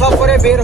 সফরে বের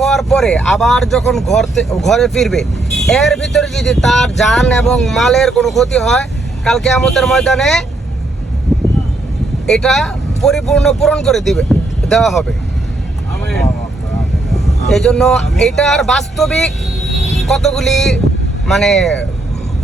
হওয়ার পরে আবার যখন ঘর ঘরে ফিরবে, এর ভিতরে যদি তার যান এবং মালের কোনো ক্ষতি হয় কালকে কেয়ামতের ময়দানে এটা পরিপূর্ণ পূরণ করে দিবে, দেওয়া হবে। এই জন্য এটার বাস্তবিক কতগুলি মানে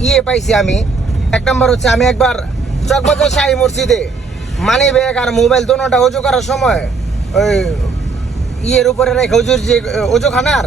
ইয়ে পাইছি আমি। এক নম্বর হচ্ছে আমি একবার চকবাজার শাহী মসজিদে মানি ব্যাগ আর মোবাইল দোনোটা অজু করার সময় ওই ইয়ের উপরে রেখে অজুর যে অজুখানার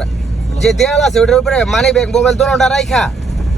যে দেয়াল আছে, ওটার উপরে মানি ব্যাগ, মোবাইল দোনোটা রাইখা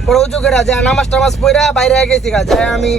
পরে অজু করে যায়, নামাজ টামাজ পইরা বাইরে গেছি গা যায় আমি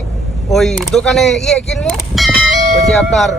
ওই দোকানে ইয়ে কিনবো ওই যে আপনার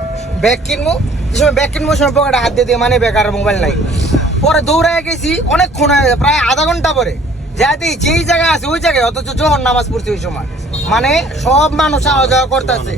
ব্যাগ কিনবো যে সময় ব্যাগ কিনবো সময় পকেটে হাত দিয়ে দিয়ে মানে ব্যাগ আর মোবাইল নাই। পরে দৌড়ায় গেছি, অনেকক্ষণ হয়ে প্রায় আধা ঘণ্টা পরে। যাতে যেই জায়গায় আছে, ওই জায়গায়, অথচ জোহর নামাজ পড়ছি ওই সময়। মানে সব মানুষ আওয়া যাওয়া করতেছে।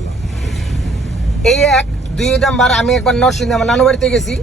এই এক, দুই নাম্বার, আমি একবার নরসিংদী আমার নানু বাড়িতে গেছি।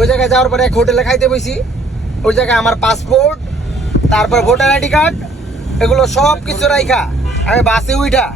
ওই জায়গায় যাওয়ার পরে এক হোটেলে খাইতে বসি ওই জায়গায় আমার পাসপোর্ট, তারপর ভোটার আইডি কার্ড, এগুলো সব কিছু রাইখা। আমি বাসে উইঠা,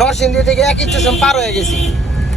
নরসিংদী থেকে এক স্টেশন পার হয়ে গেছি।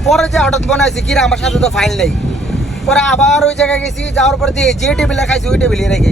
পরে যে হঠাৎ বানাইছি কিরা, আমার সাথে তো ফাইল নেই। পরে আবার ওই জায়গায় গেছি যাওয়ার পর দিয়ে যে টেবিলে খাইছি ওই টেবিলে রেখে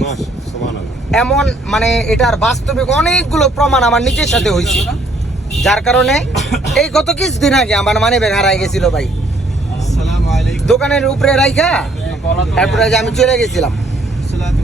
এমন মানে এটার বাস্তবিক অনেকগুলো প্রমাণ আমার নিজের সাথে হয়েছে। যার কারণে এই গত কিছুদিন আগে আমার মানে বেঘা হারাই গেছিল ভাই। দোকানের উপরে রাইখা তারপরে যে আমি চলে গেছিলাম।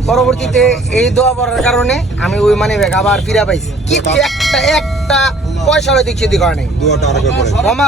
পরবর্তীতে এই দোয়া পড়ার কারণে আমি ওই মানে ব্যাগ আবার ফিরে পাইছি। কিন্তু একটা একটা পয়সা হয়তো সেদিক হয় নাই। ক্ষমা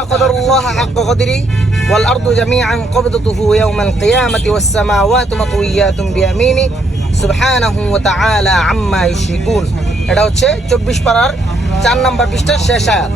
قدر الله حق قدره والأرض جميعا قبضته يوم القيامة والسماوات مطويات بيمينه سبحانه وتعالى عما يشركون এটা হচ্ছে চব্বিশ পাড়ার চার নম্বর পৃষ্ঠার শেষ আয়াত